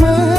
mơ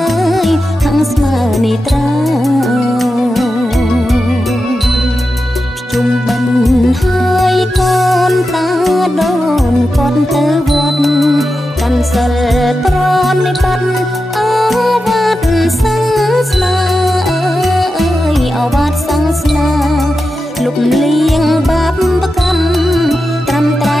លុបលៀងបាបកម្មត្រឹមត្រៃ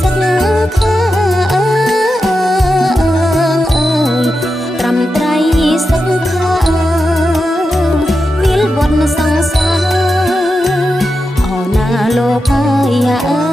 សឹកខាអើអើអើអើត្រឹមត្រៃសឹកខាវាលវត្តសង្សារអោណាលោកអើយអើ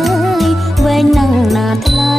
យវែងនឹងណាថ្លៃ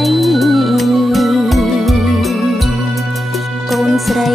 កូនស្រី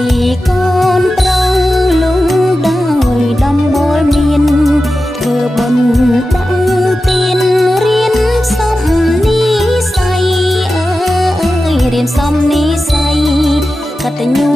កតញ្ញូ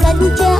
សច្ចៈ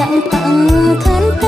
តាំងតាំងខន្តិ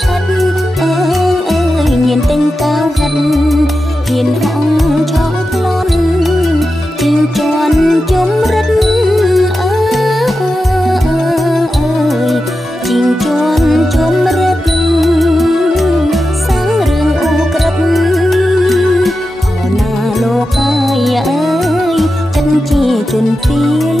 ជន់ពៀល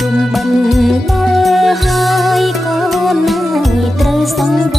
ជុំបិណ្ឌដល់ហើយកូនណាត្រូវសង្ឃ